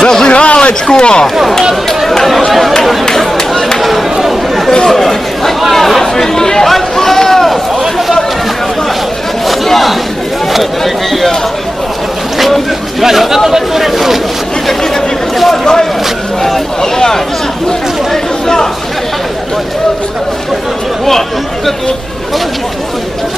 Зажигалочку!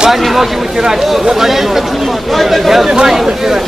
Ваня ноги вытирать. Я с Ваней вытирать.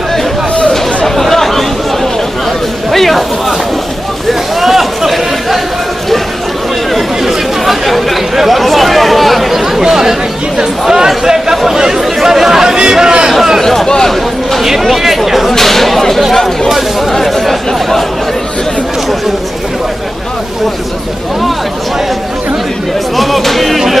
Слава Україні!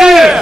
нації!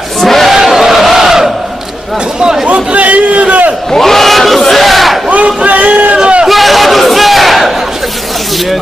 Україна! Понад усе! Україна! Понад усе!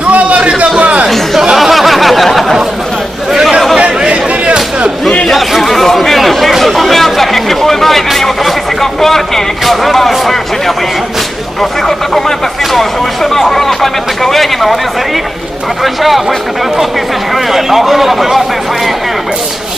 Доллары давай! Тих документах, які були знайдені в офісі Компартії, які займалися вивченням їх, то в цих от документах слідувало, що лише на охорону пам'ятника Леніна вони за рік витрачали близько 900 тисяч гривень на охорону приватної своєї фірми.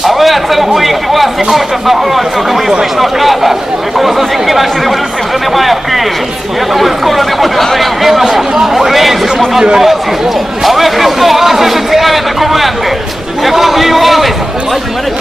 Але це були їхні власні кошти на охорону цього комуністичного ката, якого завдяки нашій революції вже немає в Києві. Я думаю, скоро не буде вже і в вільному українському Донбасі. Але крім того, це дуже цікаві документи. Як обіювались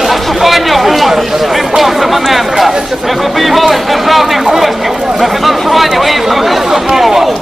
поступання ВУЗ Різком Семененка, як обіювались державних коштів на фінансування воїнського комсомола,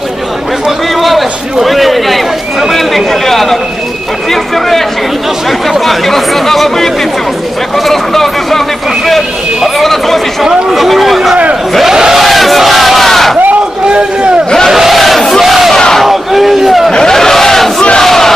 як виділяємо земельних ділянок. Оці всі речі, як ця партія розкрадала митницю, як вона розкрадала державний бюджет, але вона досі чому заборонена. Героям слава! Героям слава! Героям слава!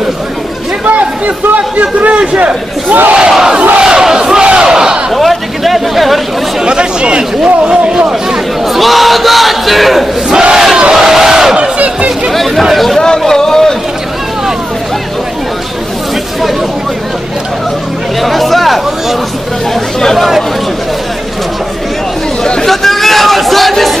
На деревах замість